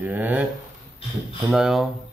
예. 됐나요?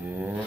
예.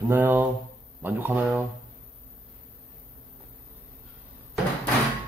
됐나요? 만족하나요?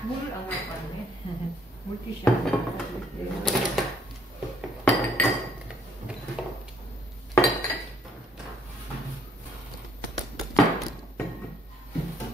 물을 안 갖고 왔네. 물티슈 안 갖고 왔네.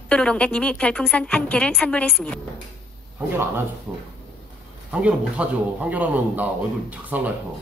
또로롱백님이 별풍선 한 개를 선물했습니다. 한결 안 하죠. 한결은 못 하죠. 한결하면 나 얼굴 작살나요.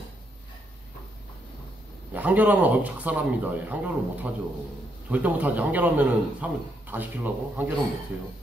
예, 한결하면 얼굴 작살납니다. 예, 한결을 못 하죠. 절대 못 하지. 한결하면은 사람 다 시키려고? 한결은 못 해요.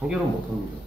한결은 못 합니다.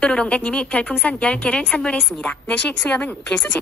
또로롱백님이 별풍선 10개를 선물했습니다. 내시 수염은 필수지.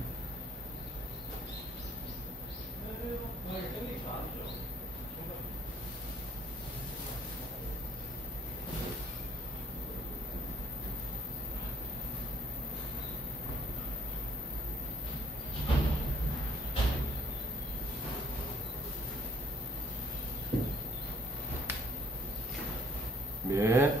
예.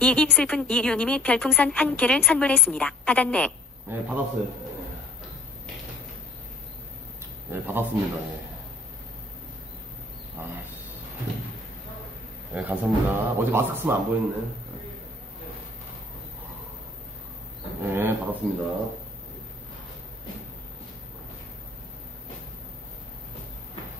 이입 슬픈 이유님이 별풍선 한 개를 선물했습니다. 받았네. 네, 받았어요. 네, 받았습니다. 네. 아, 씨. 네, 감사합니다. 어제 마스크 쓰면 안 보였네. 네, 받았습니다.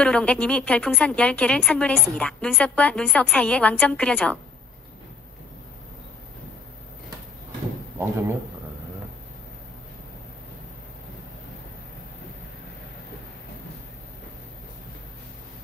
또로롱백님이 별풍선 10개를 선물했습니다. 눈썹과 눈썹 사이에 왕점 그려줘. 왕점이요?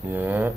예.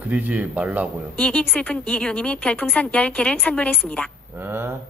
그리지 말라고요. 이 입 슬픈 이유님이 별풍선 10개를 선물했습니다. 예.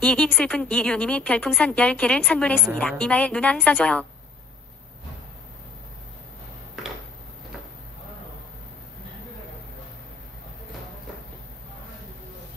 이입 슬픈 이유님이 별풍선 10개를 선물했습니다. 네. 이마에 누나 써줘요.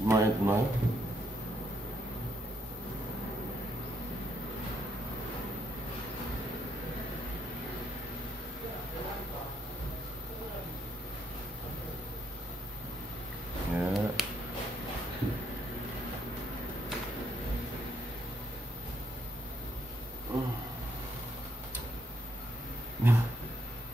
이마에 누나요? 예.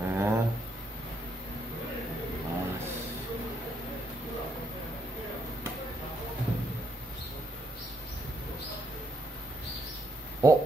예. 아씨. 어?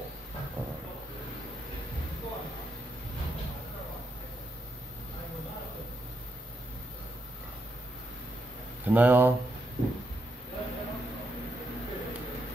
됐나요?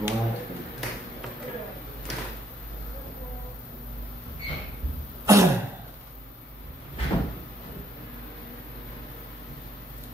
와,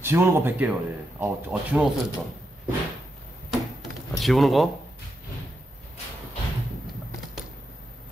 지우는 거 100개요, 예. 어, 어 지우는 거 써야겠다. 아, 지우는 거?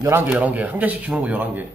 11개, 11개. 한 개씩 주는 거 11개.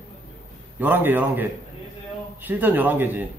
11개, 11개. 실전 11개지.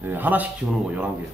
네, 하나씩 지우는 거 11개. 네.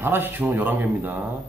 하나씩 지우는 거 11개입니다.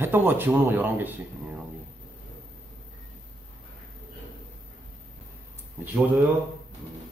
했던 거 지우는 거 11개씩. 네, 11개. 네, 지워져요? 음.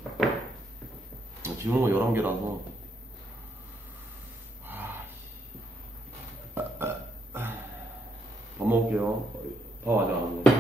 지우는 거 11개라서. 밥 먹을게요. 밥 아직 안 먹어.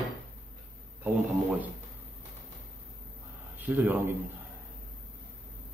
밥은 밥 먹어야지. 실드 11개입니다.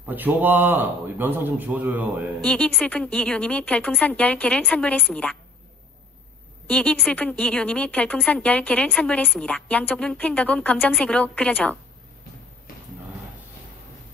아, 지워봐. 면상 좀 지워줘요. 예. 이입 슬픈 이유님이 별풍선 10개를 선물했습니다. 이입 슬픈 이유님이 별풍선 10개를 선물했습니다. 양쪽 눈 팬더곰 검정색으로 그려줘.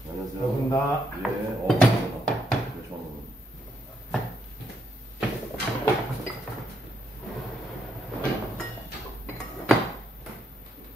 안녕하세요. 고맙습니다. 예, 어, 감사합니다. 네, 좋아요.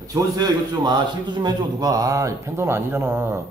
지워주세요. 이것 좀아 실드 좀 해줘 누가. 아 팬더는 아니잖아.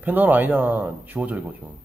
팬더는 아니잖아. 지워줘 이거 좀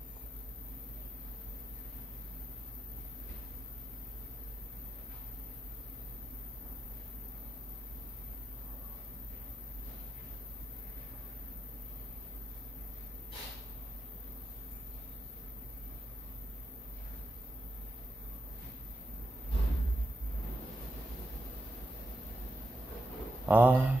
아,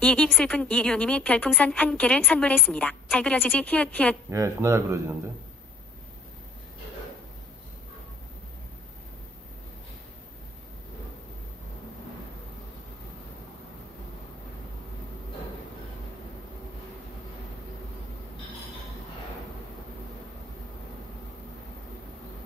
이입 슬픈 이유님이 별풍선 한 개를 선물했습니다. 잘 그려지지 히읗 히읗. 예, 존나 잘 그려지는데.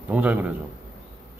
너무 잘 그려져.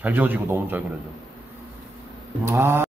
잘 지워지고 너무 잘 그려져. 아,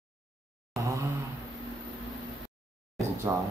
아, 진짜.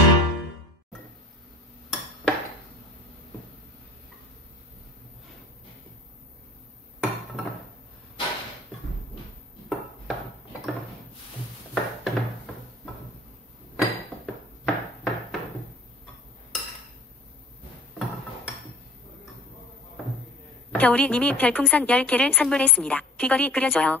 겨울이 님이 별풍선 10개를 선물했습니다. 귀걸이 그려줘요.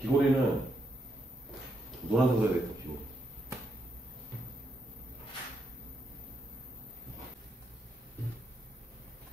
귀걸이는 노란색 해야겠다 귀걸이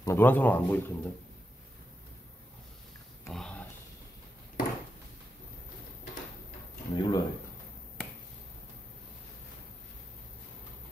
나 노란색은 안 보일 텐데 아 씨. 이걸로 해야겠다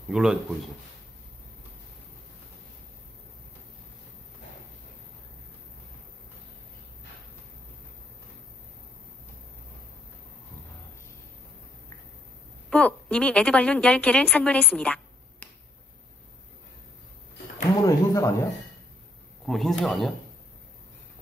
이걸로 해야지 보이지 보님이 에드벌룬 10개를 선물했습니다. 콧물은 흰색 아니야? 콧물 흰색 아니야?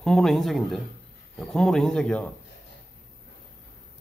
콧물은 흰색인데 야, 콧물은 흰색이야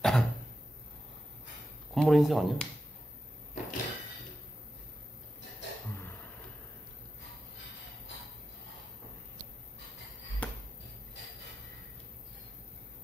콧물은 흰색 아니야?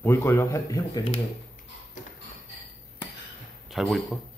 보일걸요? 해, 해볼게 흰색 잘 보일걸?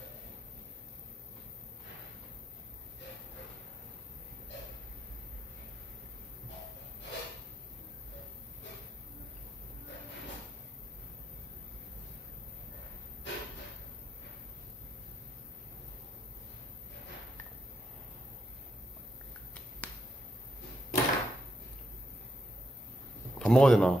밥 먹어야 되나?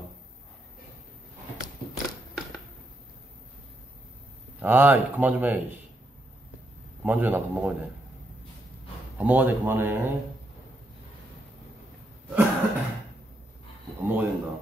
아, 그만 좀 해. 그만 좀 해. 나 밥 먹어야 돼. 밥 먹어야 돼. 그만해. 밥 먹어야 된다.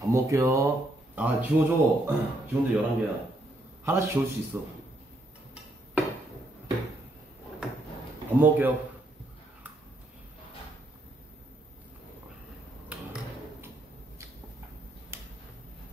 밥 먹게요. 아, 지워줘. 지운데 11개야. 하나씩 지울 수 있어. 밥 먹을게요.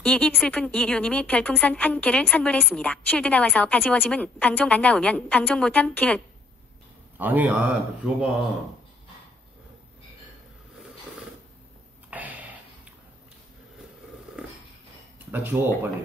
이입 슬픈 이유님이 별풍선 한 개를 선물했습니다. 쉴드 나와서 다 지워짐은 방종 안 나오면 방종 못함 키읔. 아니, 아, 지워봐. 나 지워, 빨리.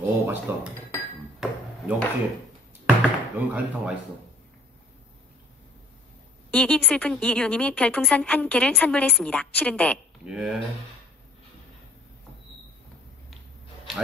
오, 맛있다. 음. 역시, 여긴 갈비탕 맛있어. 이입 슬픈 이유님이 별풍선 한 개를 선물했습니다. 싫은데. 예.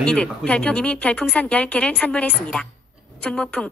이득. 별표님이 별풍선 10개를 선물했습니다. 존모풍.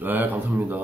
네, 감사합니다.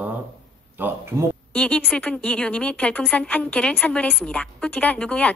아, 존목. 이입 슬픈 이유님이 별풍선 한 개를 선물했습니다. 꾸티가 누구야?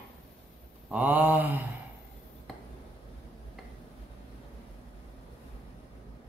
아.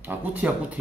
아, 꾸티야, 꾸티.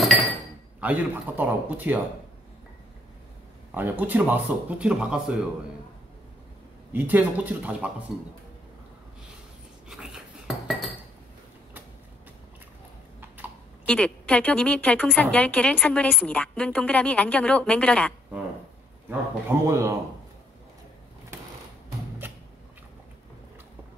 아이디를 바꿨더라고, 꾸티야. 아니야, 꾸티로 바꿨어. 꾸티로 바꿨어요. 예. 이태에서 꾸티로 다시 바꿨습니다. 이득 별표님이 별풍선 10개를 선물했습니다. 눈 동그라미 안경으로 맹글어라. 어. 야, 뭐밥 먹어야? 굿.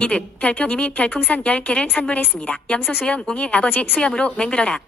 이득 별표님이 별풍선 10개를 선물했습니다. 염소 수염 웅이 아버지 수염으로 맹글어라.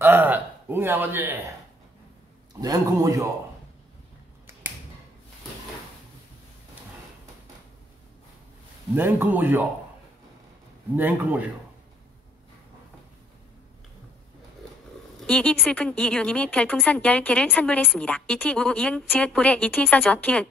아, 웅이 아버지. 냉큼 오셔. 냉큼 오셔. 냉큼 오셔. 이입 슬픈 이유님이 별풍선 10개를 선물했습니다. 이티 우우 이응 지읒 볼에 이티 써줘 기응.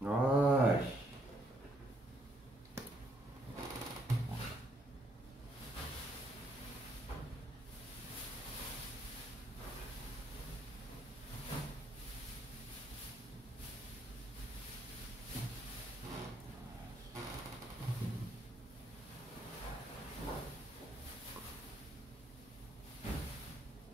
아이씨.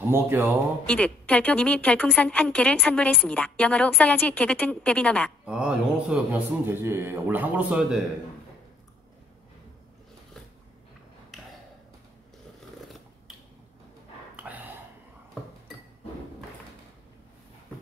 밥 먹을게요. 이득 별표님이 별풍선 1개를 선물했습니다. 영어로 써야지 개그튼 베비너마. 아, 영어로 써요. 그냥 쓰면 되지. 원래 한국어로 써야 돼.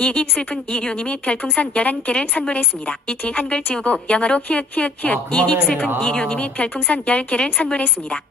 이입 슬픈 이유님이 별풍선 11개를 선물했습니다. 이티 한글 지우고 영어로 히읗 히읗 히읗 아. 이입 슬픈 아. 이유님이 별풍선 10개를 선물했습니다.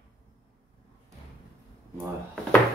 아,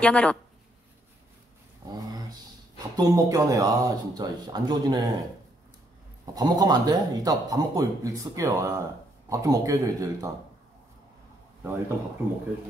영어로 아, 씨. 밥도 못 먹게 하네. 아, 진짜. 안 좋아지네. 아, 밥 먹고 하면 안 돼? 이따 밥 먹고 일- 쓸게요. 아, 밥좀 먹게 해줘, 이제, 일단. 야, 일단 밥 좀 먹게 해줘.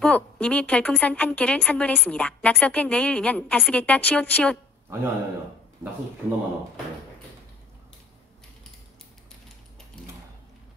보 님이 별풍선 1개를 선물했습니다. 낙서펜 내일이면 다 쓰겠다 시옷 시옷 아니야, 아니야, 아니야. 낙서 존나 많아. 네.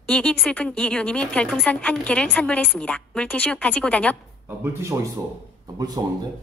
이입 슬픈 이유님이 별풍선 1개를 선물했습니다. 물티슈 가지고 다녀 아, 물티슈 어딨어? 나 물티슈 없는데?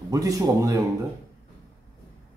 물티슈가 없는데, 형님들?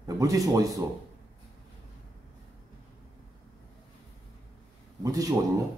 야, 물티슈가 어딨어? 물티슈가 어딨냐?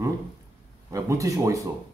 응? 야, 물티슈가 어딨어?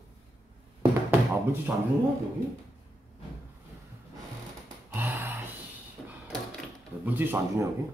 아, 물티슈 안 주냐, 여기? 아, 씨. 야, 물티슈 안 주냐, 여기?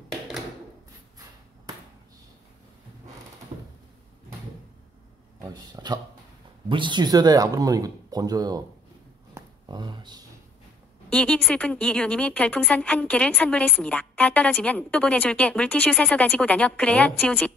아이씨, 자, 물티슈 있어야 돼. 안 그러면 이거 번져요. 아씨. 이입 슬픈 이유님이 별풍선 1개를 선물했습니다. 다 떨어지면 또 보내줄게 물티슈 사서 가지고 다녀 그래야 어? 지우지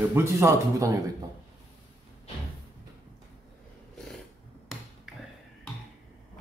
야, 물티슈 하나 들고 다녀야 되겠다.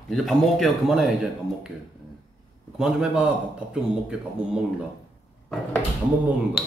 이제 밥 먹을게요. 그만해. 이제 밥 먹게. 예. 그만 좀 해봐. 밥 좀 못 먹게. 밥 못 먹는다. 밥 못 먹는다.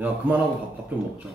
야, 그만하고 밥 좀 먹자.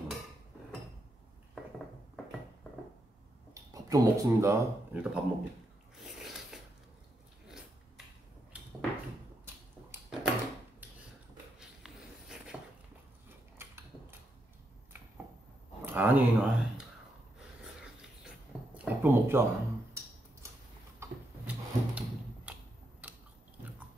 밥 좀 먹습니다. 일단 밥 먹게. 아니, 밥 좀 먹자.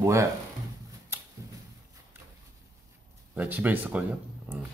뭐해? 내 집에 있을걸요? 응.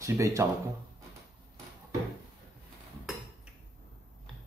집에 있지 않을까?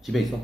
집에 있어.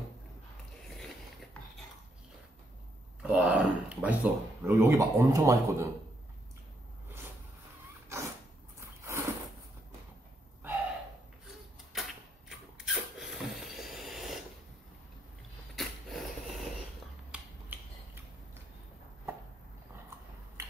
와 맛있어. 여기, 여기 막 엄청 맛있거든.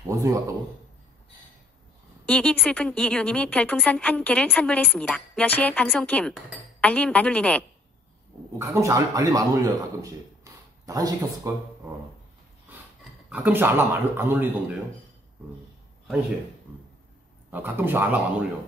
원숭이 같다고? 이입 슬픈 이유님이 별풍선 한 개를 선물했습니다. 몇 시에 방송킴? 알림 안 울리네. 가끔씩 알, 알림 안 울려요, 가끔씩. 나 한 시켰을걸? 어. 가끔씩 알람 안, 안 울리던데요? 음. 한 시에. 음. 아, 가끔씩 알람 안 울려.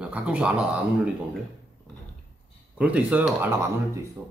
야, 가끔씩 알람 안 울리던데? 음. 그럴 때 있어요. 알람 안 울릴 때 있어.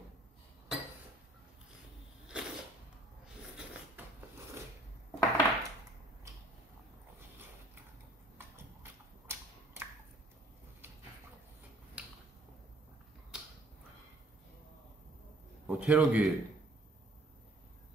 어, 체력이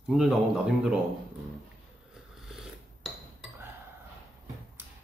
힘들다 고? 나도 힘들어. 음.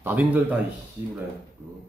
나도 힘들다, 이씨, 그래. 음.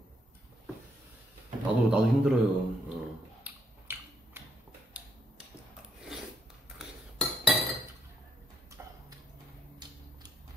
나도, 나도 힘들어요. 음.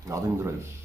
나도 힘들어, 이씨.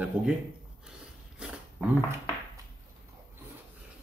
네, 고기?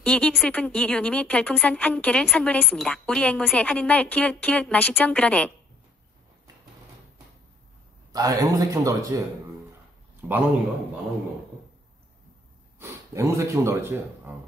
이입 슬픈 이유님이 별풍선 한 개를 선물했습니다. 우리 앵무새 하는 말 기윽 기윽 맛있정 그러네. 아, 앵무새 키운다 그랬지? 음. 만 원인가? 만 원인가? 앵무새 키운다 그랬지? 아.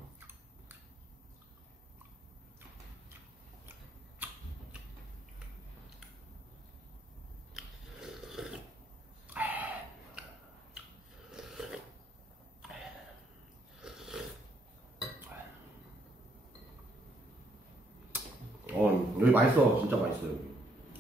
어, 여기 맛있어. 진짜 맛있어, 여기.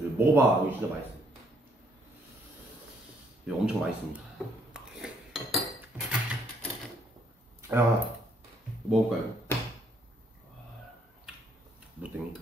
여기 먹어봐. 여기 진짜 맛있어. 여기 엄청 맛있습니다. 야, 먹을까요? 무땡이.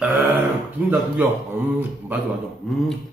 아, 죽인다, 죽여. 음, 맞아, 맞아. 음.